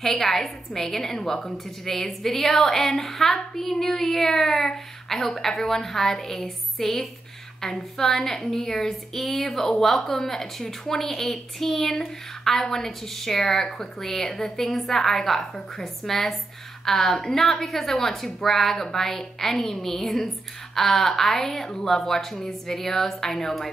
Hey guys, it's Megan and welcome to today's video and Happy New Year! I hope everyone had a safe and fun New Year's Eve. Welcome to 2018. I wanted to share quickly the things that I got for Christmas. Um, not because I want to brag by any means. Uh, I love watching these videos. I know my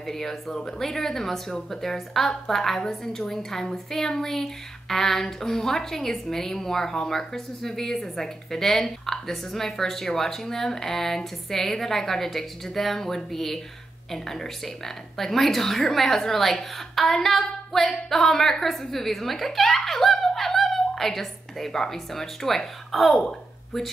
video is a little bit later than most people put theirs up, but I was enjoying time with family and watching as many more Hallmark Christmas movies as I could fit in. Uh, this is my first year watching them and to say that I got addicted to them would be an understatement. Like my daughter and my husband were like, enough with the Hallmark Christmas movies. I'm like, I can't, I love them, I love them. I just, they brought me so much joy. Oh, which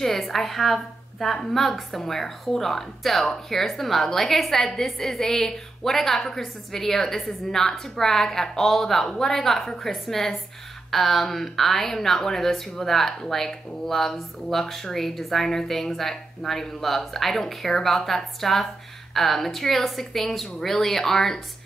is I have that mug somewhere. Hold on. So here's the mug. Like I said, this is a what I got for Christmas video. This is not to brag at all about what I got for Christmas. Um, I am not one of those people that like loves luxury designer things I not even loves. I don't care about that stuff. Uh, materialistic things really aren't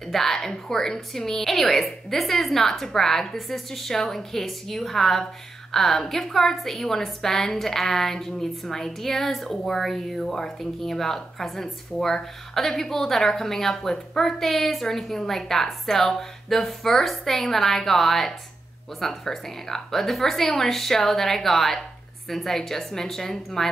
that important to me. Anyways, this is not to brag. This is to show in case you have um, gift cards that you want to spend and you need some ideas or you are thinking about presents for other people that are coming up with birthdays or anything like that. So the first thing that I got well, it's not the first thing I got, but the first thing I want to show that I got, since I just mentioned my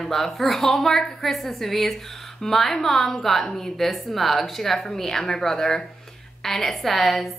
love for Hallmark Christmas movies, my mom got me this mug. She got from me and my brother, and it says,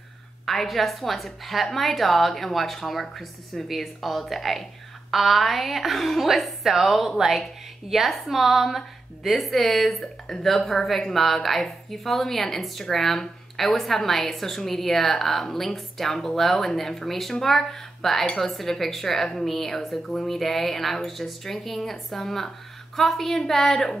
I just want to pet my dog and watch Hallmark Christmas movies all day. I was so like, yes, mom, this is the perfect mug. I, you follow me on Instagram, I always have my social media um, links down below in the information bar, but I posted a picture of me. It was a gloomy day and I was just drinking some coffee in bed,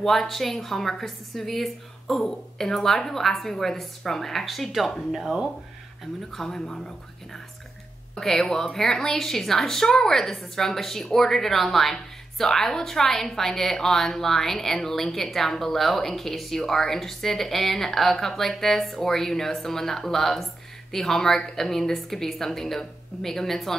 watching Hallmark Christmas movies. Oh, and a lot of people ask me where this is from. I actually don't know. I'm gonna call my mom real quick and ask her. Okay, well apparently she's not sure where this is from, but she ordered it online. So I will try and find it online and link it down below in case you are interested in a cup like this or you know someone that loves the Hallmark. I mean, this could be something to make a mental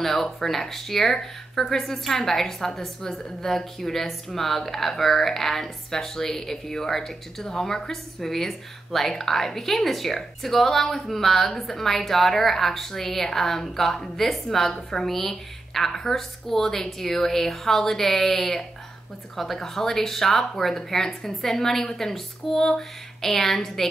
note for next year for Christmas time, but I just thought this was the cutest mug ever, and especially if you are addicted to the Hallmark Christmas movies like I became this year. To go along with mugs, my daughter actually um, got this mug for me at her school, they do a holiday, what's it called, like a holiday shop where the parents can send money with them to school and they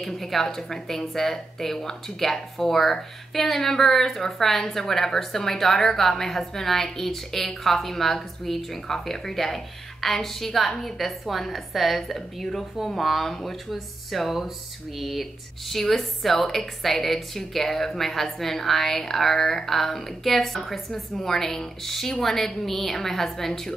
can pick out different things that they want to get for family members or friends or whatever. So my daughter got my husband and I each a coffee mug because we drink coffee every day. And she got me this one that says beautiful mom, which was so sweet. She was so excited to give my husband and I our um, gifts on Christmas morning. She wanted me and my husband to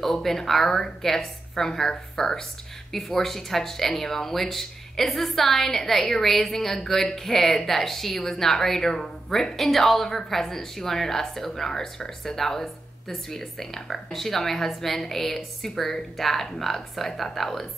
open our gifts from her first before she touched any of them, which is a sign that you're raising a good kid, that she was not ready to rip into all of her presents. She wanted us to open ours first. So that was the sweetest thing ever. She got my husband a super dad mug. So I thought that was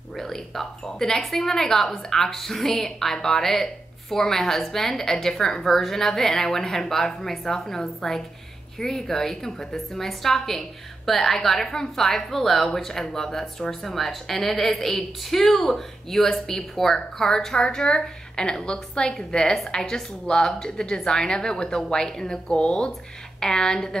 really thoughtful. The next thing that I got was actually, I bought it for my husband, a different version of it. And I went ahead and bought it for myself. And I was like, here you go, you can put this in my stocking. But I got it from Five Below, which I love that store so much. And it is a two USB port car charger and it looks like this. I just loved the design of it with the white and the gold. And the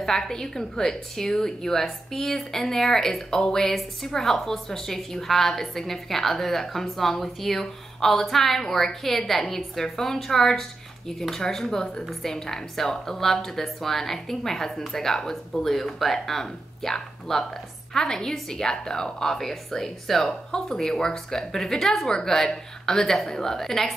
fact that you can put two USBs in there is always super helpful, especially if you have a significant other that comes along with you all the time or a kid that needs their phone charged you can charge them both at the same time. So I loved this one. I think my husband's I got was blue, but um, yeah, love this. Haven't used it yet though, obviously. So hopefully it works good. But if it does work good, I'm gonna definitely love it. The next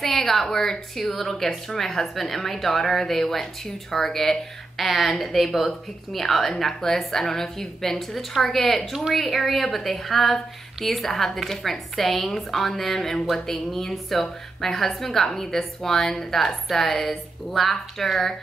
thing I got were two little gifts for my husband and my daughter. They went to Target and they both picked me out a necklace. I don't know if you've been to the Target jewelry area, but they have these that have the different sayings on them and what they mean. So my husband got me this one that says laughter,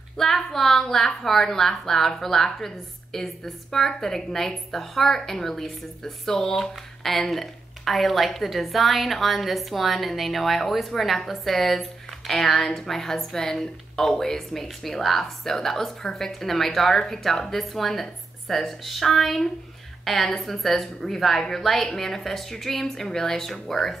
laugh long, laugh hard, and laugh loud. For laughter this is the spark that ignites the heart and releases the soul. And I like the design on this one and they know I always wear necklaces and my husband always makes me laugh. So that was perfect. And then my daughter picked out this one that says shine. And this one says revive your light, manifest your dreams, and realize your worth.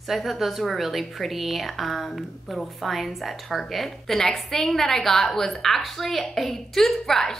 So I thought those were really pretty um, little finds at Target. The next thing that I got was actually a toothbrush.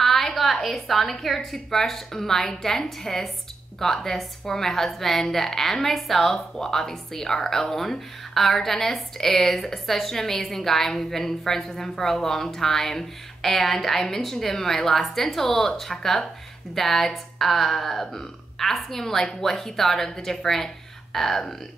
I got a Sonicare toothbrush. My dentist got this for my husband and myself, well, obviously our own. Our dentist is such an amazing guy and we've been friends with him for a long time. And I mentioned him in my last dental checkup that um, asking him like what he thought of the different um,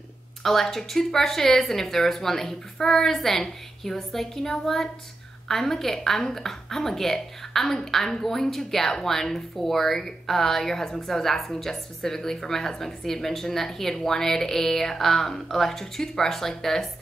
electric toothbrushes and if there was one that he prefers and he was like, you know what? I'm a get. I'm. I'm a get. I'm. A, I'm going to get one for uh, your husband because I was asking just specifically for my husband because he had mentioned that he had wanted a um, electric toothbrush like this,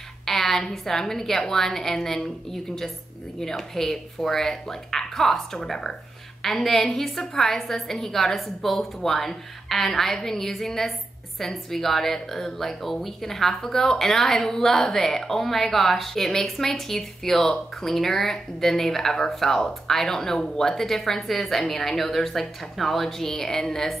and he said I'm going to get one and then you can just you know pay for it like at cost or whatever. And then he surprised us and he got us both one, and I've been using this since we got it uh, like a week and a half ago and I love it. Oh my gosh. It makes my teeth feel cleaner than they've ever felt. I don't know what the difference is. I mean, I know there's like technology in this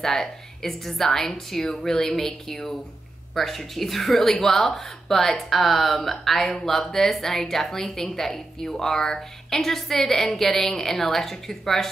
that is designed to really make you brush your teeth really well but um, I love this and I definitely think that if you are interested in getting an electric toothbrush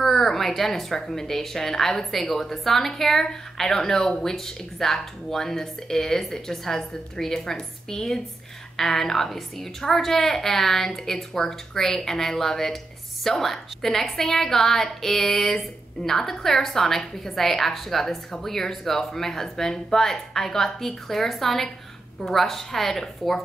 per my dentist recommendation, I would say go with the Sonicare. I don't know which exact one this is. It just has the three different speeds and obviously you charge it and it's worked great and I love it so much. The next thing I got is not the Clarisonic because I actually got this a couple years ago from my husband, but I got the Clarisonic brush head for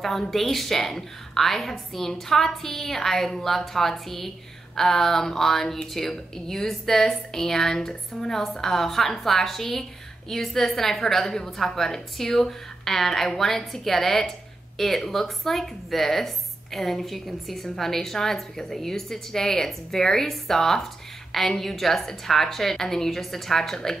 foundation. I have seen Tati, I love Tati um, on YouTube use this and someone else, uh, Hot and Flashy, use this and I've heard other people talk about it too and I wanted to get it. It looks like this and if you can see some foundation on it, it's because I used it today. It's very soft and you just attach it and then you just attach it like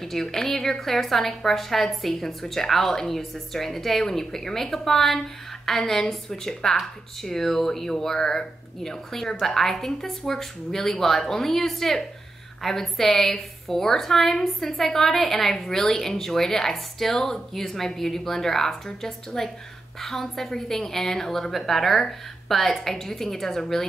you do any of your Clarisonic brush heads so you can switch it out and use this during the day when you put your makeup on and then switch it back to your, you know, cleaner. But I think this works really well. I've only used it, I would say four times since I got it and I've really enjoyed it. I still use my Beauty Blender after just to like pounce everything in a little bit better, but I do think it does a really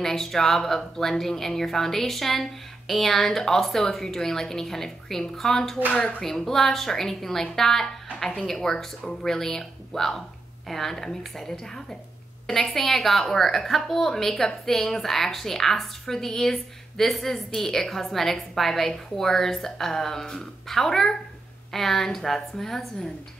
nice job of blending in your foundation. And also if you're doing like any kind of cream contour, cream blush, or anything like that, I think it works really well and I'm excited to have it. The next thing I got were a couple makeup things. I actually asked for these. This is the IT Cosmetics Bye Bye Pores um, powder, and that's my husband.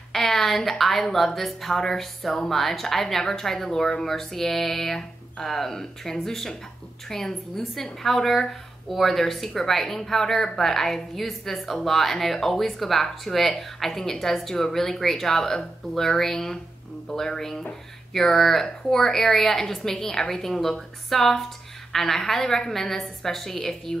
And I love this powder so much. I've never tried the Laura Mercier um, translucent, translucent powder or their secret brightening powder, but I've used this a lot and I always go back to it. I think it does do a really great job of blurring blurring your pore area and just making everything look soft. And I highly recommend this, especially if you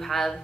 have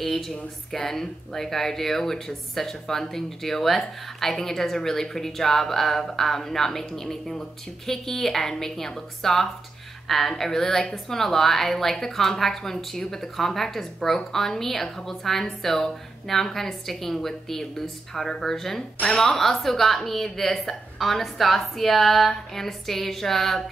aging skin like I do, which is such a fun thing to deal with. I think it does a really pretty job of um, not making anything look too cakey and making it look soft and I really like this one a lot. I like the compact one too, but the compact has broke on me a couple times, so now I'm kind of sticking with the loose powder version. My mom also got me this Anastasia, Anastasia,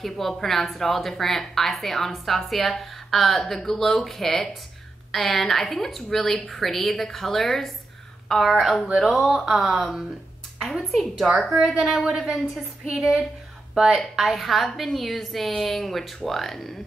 people pronounce it all different. I say Anastasia, uh, the Glow Kit, and I think it's really pretty. The colors are a little, um, I would say darker than I would have anticipated, but I have been using, which one?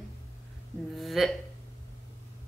The,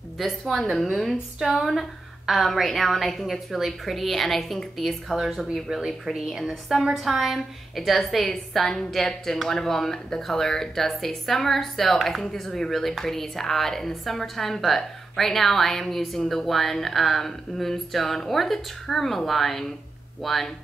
this one, the Moonstone, um, right now and I think it's really pretty and I think these colors will be really pretty in the summertime. It does say sun dipped and one of them, the color does say summer, so I think these will be really pretty to add in the summertime, but right now I am using the one um, Moonstone or the Tourmaline one.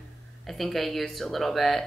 I think I used a little bit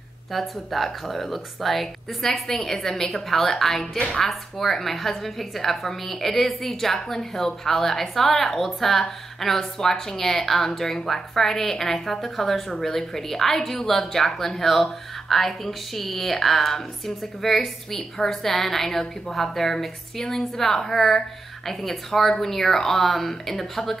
that's what that color looks like. This next thing is a makeup palette I did ask for and my husband picked it up for me. It is the Jaclyn Hill palette. I saw it at Ulta and I was swatching it um, during Black Friday and I thought the colors were really pretty. I do love Jaclyn Hill. I think she um, seems like a very sweet person. I know people have their mixed feelings about her. I think it's hard when you're um, in the public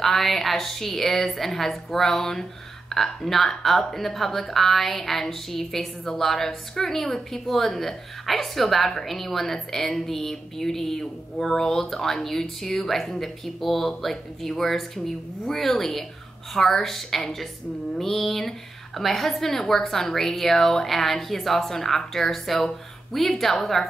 eye as she is and has grown uh, not up in the public eye and she faces a lot of scrutiny with people and the, I just feel bad for anyone that's in the beauty world on YouTube. I think that people like viewers can be really harsh and just mean. My husband works on radio and he is also an actor so we've dealt with our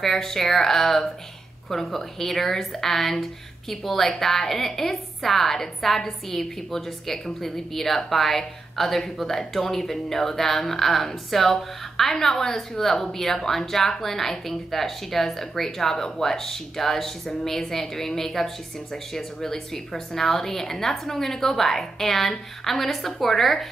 fair share of quote unquote haters and people like that. And it is sad. It's sad to see people just get completely beat up by other people that don't even know them. Um, so I'm not one of those people that will beat up on Jaclyn. I think that she does a great job at what she does. She's amazing at doing makeup. She seems like she has a really sweet personality and that's what I'm gonna go by. And I'm gonna support her.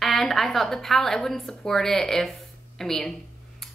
And I thought the palette, I wouldn't support it if, I mean,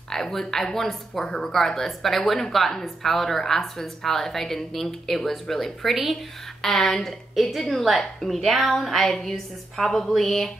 I would I want to support her regardless, but I wouldn't have gotten this palette or asked for this palette if I didn't think it was really pretty. And it didn't let me down. I have used this probably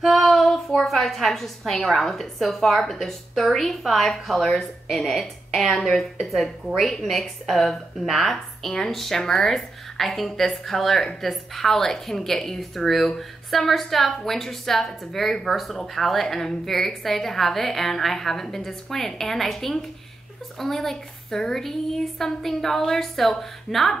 oh, four or five times just playing around with it so far, but there's 35 colors in it, and there's it's a great mix of mattes and shimmers. I think this color, this palette can get you through summer stuff, winter stuff. It's a very versatile palette, and I'm very excited to have it, and I haven't been disappointed. And I think it was only like 30 something dollars, so not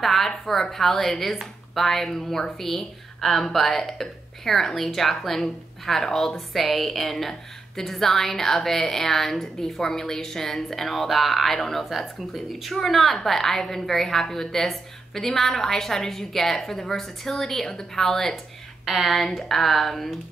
bad for a palette. It is by Morphe, um, but apparently Jaclyn had all the say in the design of it and the formulations and all that. I don't know if that's completely true or not, but I've been very happy with this for the amount of eyeshadows you get, for the versatility of the palette, and um,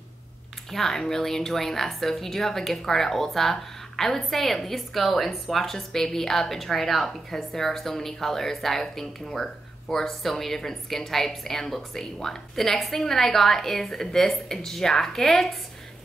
yeah, I'm really enjoying this. So if you do have a gift card at Ulta, I would say at least go and swatch this baby up and try it out because there are so many colors that I think can work for so many different skin types and looks that you want. The next thing that I got is this jacket.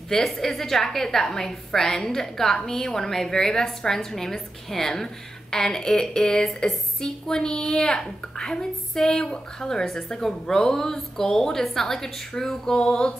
This is a jacket that my friend got me, one of my very best friends, her name is Kim, and it is a sequiny, I would say, what color is this? Like a rose gold. It's not like a true gold,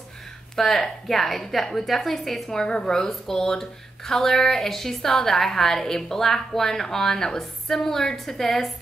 but yeah, I would definitely say it's more of a rose gold color. And she saw that I had a black one on that was similar to this.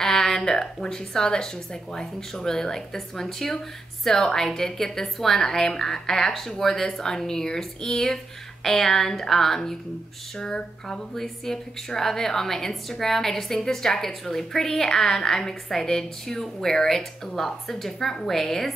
And when she saw that, she was like, well, I think she'll really like this one too. So I did get this one. I, am, I actually wore this on New Year's Eve and um, you can sure probably see a picture of it on my Instagram. I just think this jacket's really pretty and I'm excited to wear it lots of different ways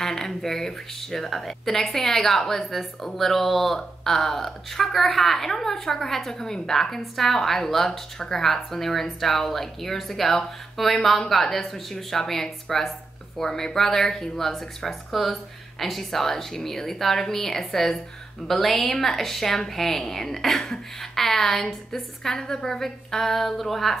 and I'm very appreciative of it. The next thing I got was this little uh, trucker hat. I don't know if trucker hats are coming back in style. I loved trucker hats when they were in style like years ago. But my mom got this when she was shopping at Express for my brother. He loves Express clothes and she saw it. She immediately thought of me. It says, blame champagne. and this is kind of the perfect uh, little hat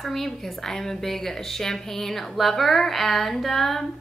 for me because I am a big champagne lover and um,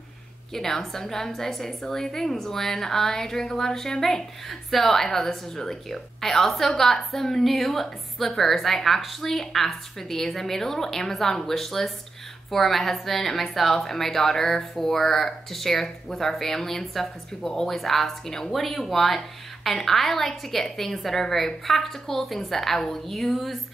you know, sometimes I say silly things when I drink a lot of champagne. So I thought this was really cute. I also got some new slippers. I actually asked for these. I made a little Amazon wish list for my husband and myself and my daughter for to share with our family and stuff because people always ask, you know, what do you want? And I like to get things that are very practical, things that I will use,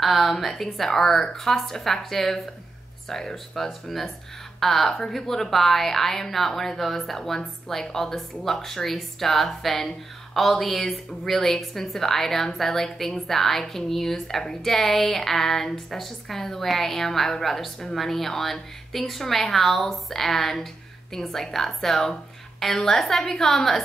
um, things that are cost effective. Sorry, there's fuzz from this uh, for people to buy. I am not one of those that wants like all this luxury stuff and all these really expensive items. I like things that I can use every day and that's just kind of the way I am. I would rather spend money on things for my house and things like that. So unless I become a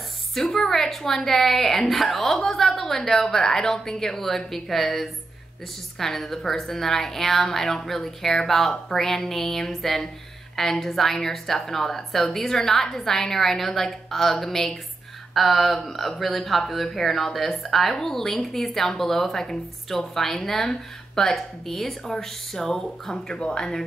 super rich one day and that all goes out the window, but I don't think it would because this is just kind of the person that I am. I don't really care about brand names and and designer stuff and all that. So these are not designer. I know like UGG makes um, a really popular pair and all this. I will link these down below if I can still find them, but these are so comfortable and they're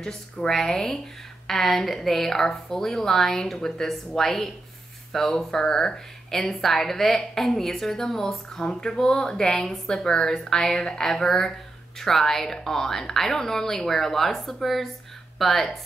just gray and they are fully lined with this white faux fur inside of it. And these are the most comfortable dang slippers I have ever tried on. I don't normally wear a lot of slippers, but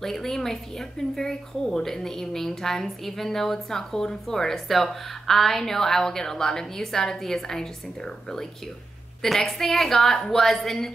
lately my feet have been very cold in the evening times, even though it's not cold in Florida. So I know I will get a lot of use out of these. I just think they're really cute. The next thing I got was an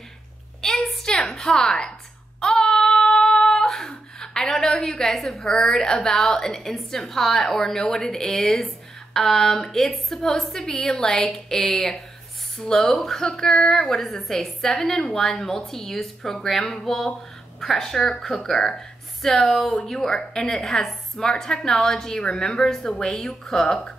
Instant Pot. Oh! I don't know if you guys have heard about an Instant Pot or know what it is. Um, it's supposed to be like a slow cooker. What does it say? Seven in one multi-use programmable pressure cooker. So you are, and it has smart technology, remembers the way you cook.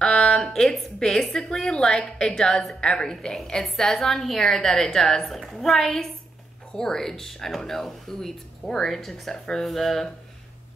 Um, it's basically like it does everything. It says on here that it does like rice, porridge. I don't know who eats porridge except for the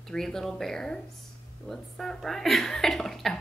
three little bears. What's that right? I don't know.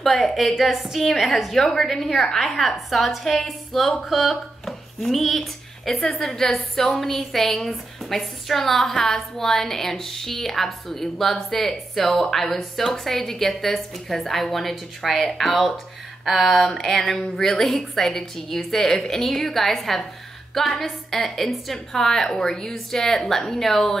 But it does steam. It has yogurt in here. I have saute, slow cook, meat. It says that it does so many things. My sister-in-law has one and she absolutely loves it. So I was so excited to get this because I wanted to try it out. Um, and I'm really excited to use it. If any of you guys have gotten an Instant Pot or used it, let me know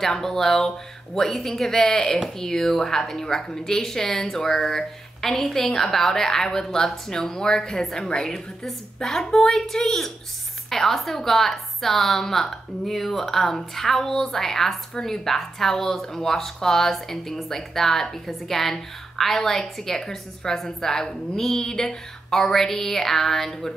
down below what you think of it. If you have any recommendations or anything about it, I would love to know more because I'm ready to put this bad boy to use. I also got some new um, towels. I asked for new bath towels and washcloths and things like that because again, I like to get Christmas presents that I would need already and would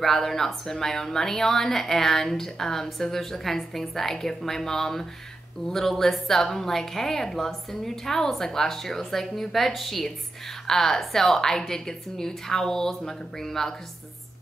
rather not spend my own money on. And um, so those are the kinds of things that I give my mom little lists of them like hey i'd love some new towels like last year it was like new bed sheets uh, so i did get some new towels i'm not gonna bring them out because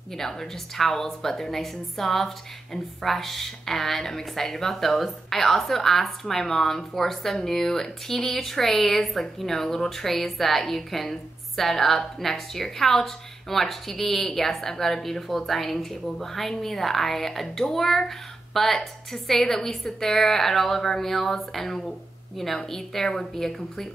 you know, they're just towels, but they're nice and soft and fresh, and I'm excited about those. I also asked my mom for some new TV trays, like, you know, little trays that you can set up next to your couch and watch TV. Yes, I've got a beautiful dining table behind me that I adore, but to say that we sit there at all of our meals and you know, eat there would be a complete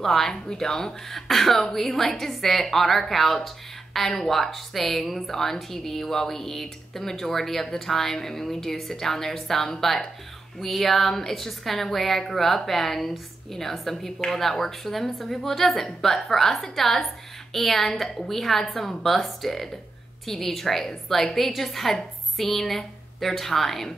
lie. We don't. we like to sit on our couch and watch things on TV while we eat the majority of the time. I mean, we do sit down there some, but we, um, it's just kind of the way I grew up and, you know, some people that works for them and some people it doesn't. But for us, it does. And we had some busted TV trays. Like they just had seen their time.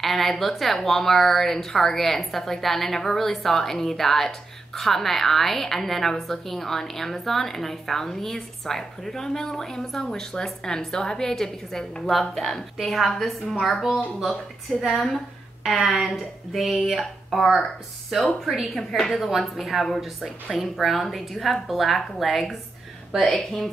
And I looked at Walmart and Target and stuff like that and I never really saw any that caught my eye and then I was looking on Amazon and I found these so I put it on my little Amazon wish list and I'm so happy I did because I love them. They have this marble look to them and they are so pretty compared to the ones we have were just like plain brown. They do have black legs but it came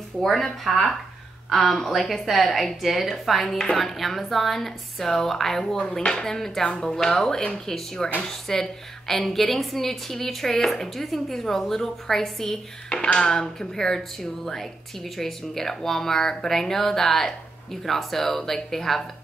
four in a pack um, like I said, I did find these on Amazon, so I will link them down below in case you are interested in getting some new TV trays. I do think these were a little pricey um, compared to like TV trays you can get at Walmart, but I know that you can also, like they have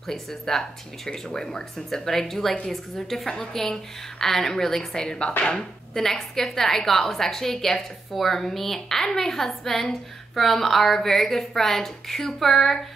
places that TV trays are way more expensive, but I do like these because they're different looking and I'm really excited about them. The next gift that I got was actually a gift for me and my husband from our very good friend Cooper.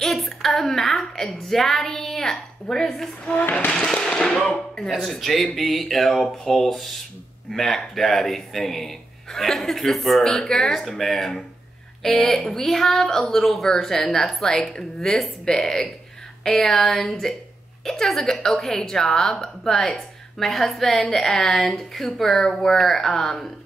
It's a Mac Daddy, what is this called? Oh, that's a JBL Pulse Mac Daddy thingy. And Cooper is the man. It, we have a little version that's like this big. And it does a good, okay job, but my husband and Cooper were, um,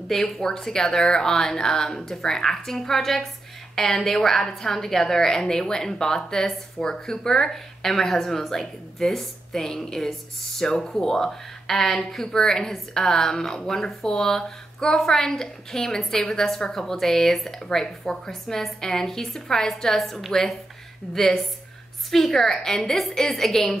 they've worked together on um, different acting projects and they were out of town together and they went and bought this for Cooper and my husband was like, this thing is so cool. And Cooper and his um, wonderful girlfriend came and stayed with us for a couple days right before Christmas and he surprised us with this speaker and this is a game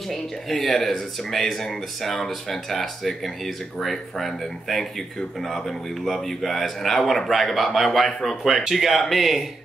changer. Yeah, it is. It's amazing. The sound is fantastic and he's a great friend and thank you Coop and. We love you guys and I want to brag about my wife real quick. She got me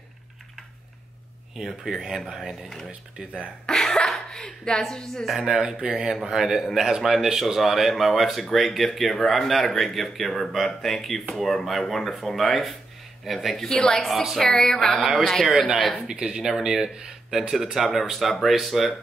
you put your hand behind it. You always do that. That's just. I know. You put your hand behind it, and it has my initials on it. My wife's a great gift giver. I'm not a great gift giver, but thank you for my wonderful knife And thank you He for likes to carry around I always carry a knife him. because you never need it. Then to the top, never stop bracelet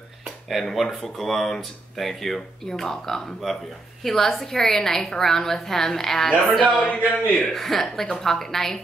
and wonderful colognes. Thank you. You're welcome. Love you. He loves to carry a knife around with him and Never know when you're gonna need it. like a pocket knife.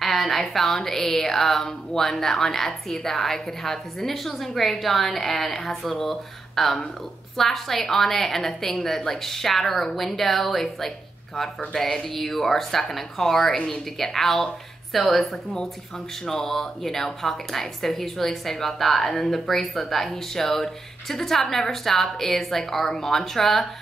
And I found a um, one that on Etsy that I could have his initials engraved on, and it has a little um, flashlight on it and a thing that like shatter a window if like God forbid you are stuck in a car and need to get out. So it's like a multifunctional, you know, pocket knife. So he's really excited about that. And then the bracelet that he showed, to the top, never stop, is like our mantra.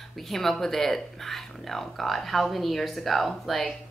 We came up with it, I don't know, God, how many years ago? Like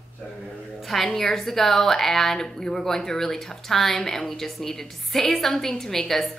10 years ago and we were going through a really tough time and we just needed to say something to make us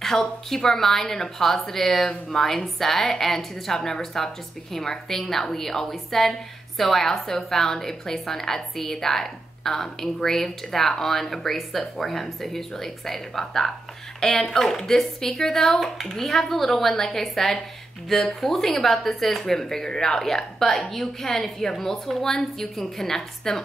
help keep our mind in a positive mindset and to the top never stop just became our thing that we always said. So i also found a place on etsy that um, engraved that on a bracelet for him so he was really excited about that and oh this speaker though we have the little one like i said the cool thing about this is we haven't figured it out yet, but you can, if you have multiple ones, you can connect them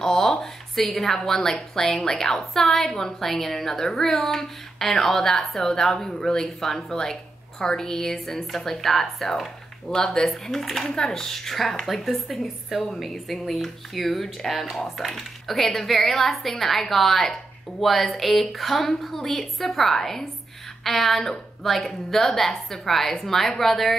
all. So you can have one like playing like outside, one playing in another room and all that. So that'll be really fun for like parties and stuff like that. So love this. And it's even got a strap. Like this thing is so amazingly huge and awesome. Okay, the very last thing that I got was a complete surprise and like the best surprise my brother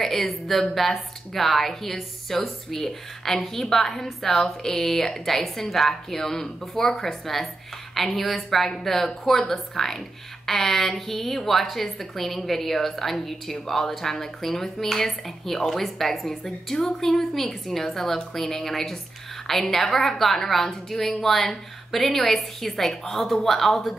is the best guy. He is so sweet. And he bought himself a dyson vacuum before christmas and he was bragging the cordless kind. And he watches the cleaning videos on youtube all the time like clean with me's and he always begs me. He's like do a clean with me because he knows i love cleaning and i just i never have gotten around to doing one but anyways, he's like, all the all the,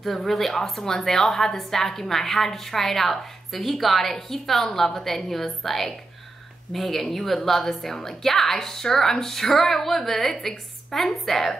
the really awesome ones, they all have this vacuum. I had to try it out. So he got it. He fell in love with it and he was like, Megan, you would love this thing. I'm like, yeah, I sure, I'm sure I would, but it's expensive.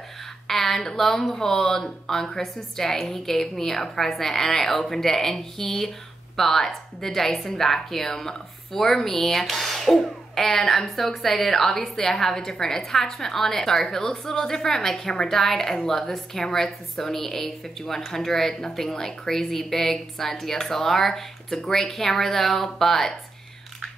And lo and behold, on Christmas Day, he gave me a present and I opened it and he bought the Dyson vacuum for me. Oh, and I'm so excited. Obviously, I have a different attachment on it. Sorry if it looks a little different. My camera died. I love this camera. It's the Sony a5100. Nothing like crazy big. It's not a DSLR. It's a great camera though, but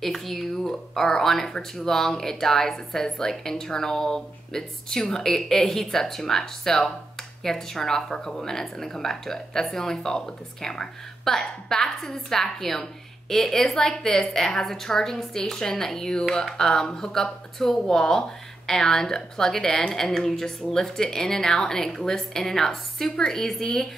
if you are on it for too long, it dies. It says like internal, it's too, it, it heats up too much. So you have to turn it off for a couple minutes and then come back to it. That's the only fault with this camera. But back to this vacuum. It is like this. It has a charging station that you um, hook up to a wall and plug it in and then you just lift it in and out and it lifts in and out super easy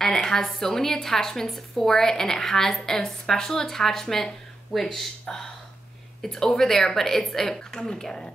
and it has so many attachments for it and it has a special attachment which oh, it's over there but it's a let me get it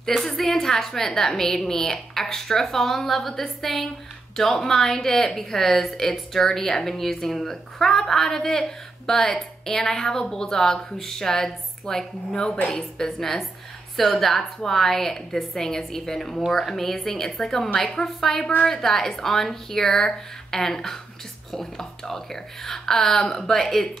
this is the attachment that made me extra fall in love with this thing don't mind it because it's dirty. I've been using the crap out of it, but, and I have a bulldog who sheds like nobody's business. So that's why this thing is even more amazing. It's like a microfiber that is on here and just pulling off dog hair. Um, but it,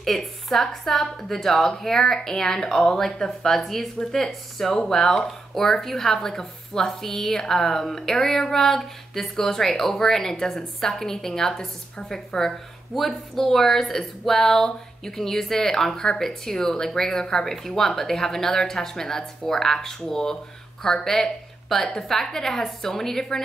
it sucks up the dog hair and all like the fuzzies with it so well. Or if you have like a fluffy um, area rug, this goes right over it and it doesn't suck anything up. This is perfect for wood floors as well. You can use it on carpet too, like regular carpet if you want, but they have another attachment that's for actual carpet. But the fact that it has so many different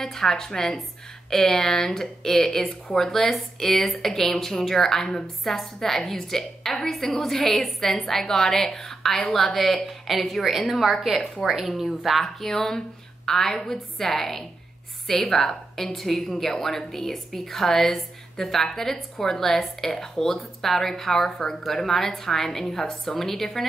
attachments and it is cordless is a game changer. I'm obsessed with it. I've used it every single day since I got it. I love it. And if you're in the market for a new vacuum, I would say save up until you can get one of these because the fact that it's cordless, it holds its battery power for a good amount of time and you have so many different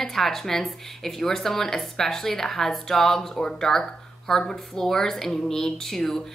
attachments. If you are someone especially that has dogs or dark hardwood floors and you need to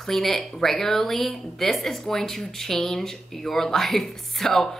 clean it regularly, this is going to change your life. So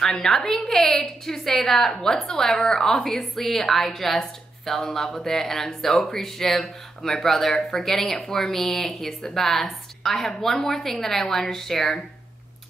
I'm not being paid to say that whatsoever. Obviously, I just fell in love with it and I'm so appreciative of my brother for getting it for me. He's the best. I have one more thing that I wanted to share.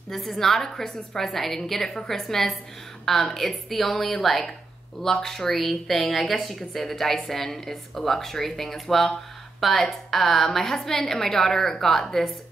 This is not a Christmas present. I didn't get it for Christmas. Um, it's the only like luxury thing. I guess you could say the Dyson is a luxury thing as well. But uh, my husband and my daughter got this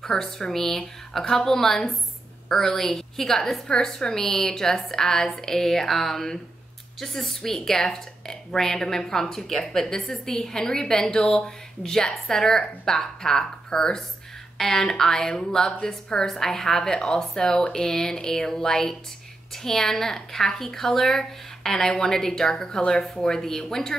purse for me a couple months early. He got this purse for me just as a, um, just a sweet gift, random impromptu gift, but this is the Henri Bendel Jet Setter backpack purse. And I love this purse. I have it also in a light tan khaki color and I wanted a darker color for the winter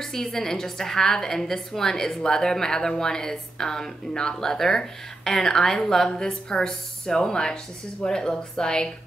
season and just to have and this one is leather. My other one is um, not leather. And I love this purse so much. This is what it looks like.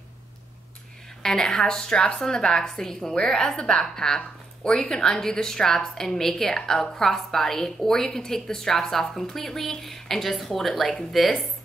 And it has straps on the back so you can wear it as the backpack or you can undo the straps and make it a crossbody or you can take the straps off completely and just hold it like this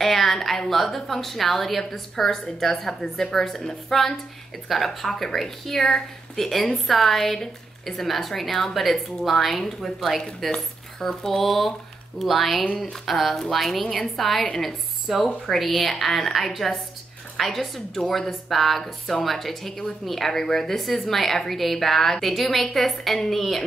and I love the functionality of this purse. It does have the zippers in the front. It's got a pocket right here. The inside is a mess right now, but it's lined with like this purple line uh, lining inside and it's so pretty and I just I just adore this bag so much. I take it with me everywhere. This is my everyday bag. They do make this in the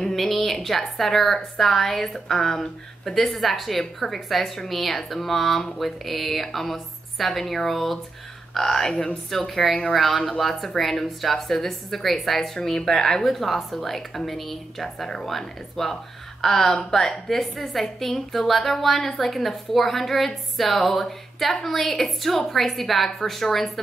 mini jet setter size, um, but this is actually a perfect size for me as a mom with a almost seven year old. Uh, I am still carrying around lots of random stuff, so this is a great size for me, but I would also like a mini jet setter one as well. Um, but this is, I think, the leather one is like in the 400s, so definitely it's still a pricey bag for sure. It's the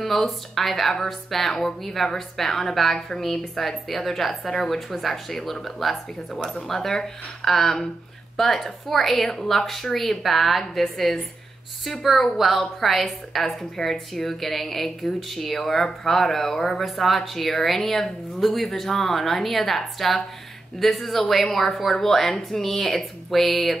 most I've ever spent or we've ever spent on a bag for me besides the other Jet Setter, which was actually a little bit less because it wasn't leather. Um, but for a luxury bag, this is super well priced as compared to getting a Gucci or a Prada or a Versace or any of Louis Vuitton, any of that stuff this is a way more affordable and to me it's way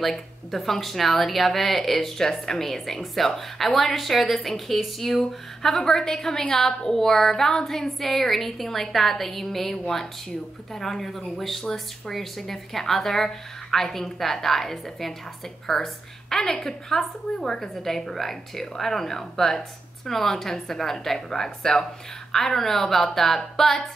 like the functionality of it is just amazing. So I wanted to share this in case you have a birthday coming up or Valentine's Day or anything like that that you may want to put that on your little wish list for your significant other. I think that that is a fantastic purse and it could possibly work as a diaper bag too. I don't know but it's been a long time since I've had a diaper bag so I don't know about that. But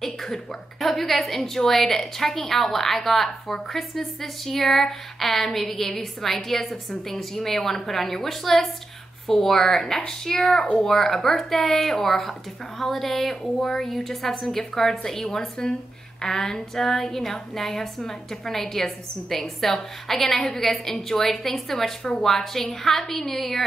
it could work. I hope you guys enjoyed checking out what I got for Christmas this year and maybe gave you some ideas of some things you may want to put on your wish list for next year or a birthday or a different holiday or you just have some gift cards that you want to spend and uh, you know now you have some different ideas of some things. So again I hope you guys enjoyed. Thanks so much for watching. Happy new year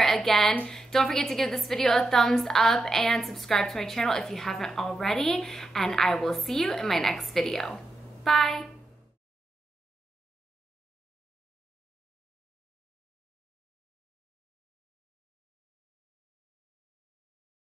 again. Don't forget to give this video a thumbs up and subscribe to my channel if you haven't already. And I will see you in my next video. Bye